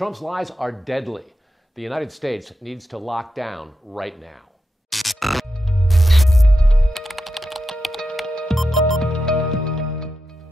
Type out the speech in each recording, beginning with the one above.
Trump's lies are deadly. The United States needs to lock down right now.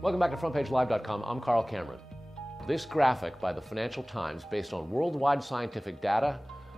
Welcome back to FrontPageLive.com. I'm Carl Cameron. This graphic by the Financial Times, based on worldwide scientific data,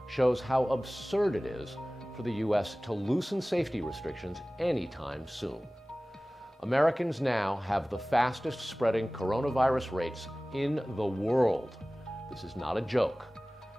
shows how absurd it is for the U.S. to loosen safety restrictions anytime soon. Americans now have the fastest spreading coronavirus rates in the world. This is not a joke.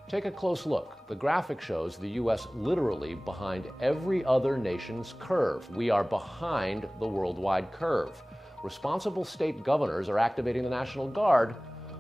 Take a close look. The graphic shows the U.S. literally behind every other nation's curve. We are behind the worldwide curve. Responsible state governors are activating the National Guard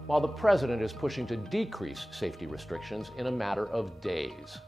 while the president is pushing to decrease safety restrictions in a matter of days.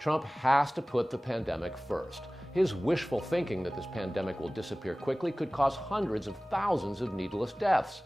Trump has to put the pandemic first. His wishful thinking that this pandemic will disappear quickly could cause hundreds of thousands of needless deaths.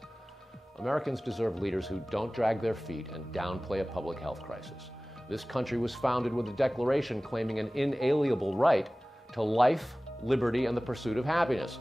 Americans deserve leaders who don't drag their feet and downplay a public health crisis. This country was founded with a declaration claiming an inalienable right to life, liberty, and the pursuit of happiness.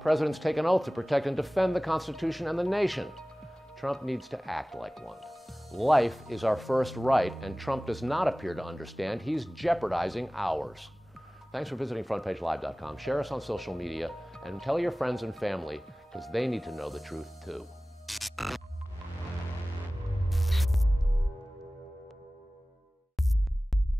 Presidents take an oath to protect and defend the Constitution and the nation. Trump needs to act like one. Life is our first right, and Trump does not appear to understand he's jeopardizing ours. Thanks for visiting FrontPageLive.com. Share us on social media and tell your friends and family because they need to know the truth too.